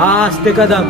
आस्ते कदम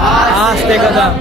आस्ते कदम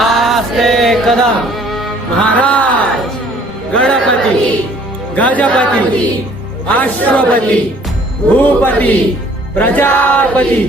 आस्ते कदम. महाराज गणपती गजपती अश्वपती भूपती प्रजापती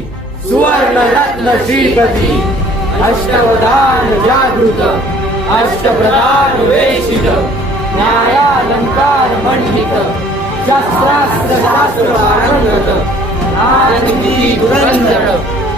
सुवर्ण रत्न श्रीपती अष्टप्रधान जागृत अष्टप्रधान वेशित न्यायालंकार मंडित शस्त्रास्त्र शास्त्र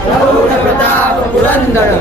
प्रौढ प्रताप पुरंदर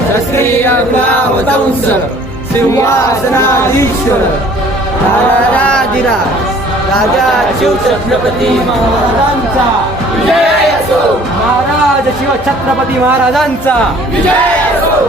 क्षत्रिय कुलावतंस सिंहासनाधीश्वर राजाधिराज राजा शिव छत्रपती महाराजांचा. विजय असो. महाराज शिव छत्रपती महाराजांचा. विजय असो.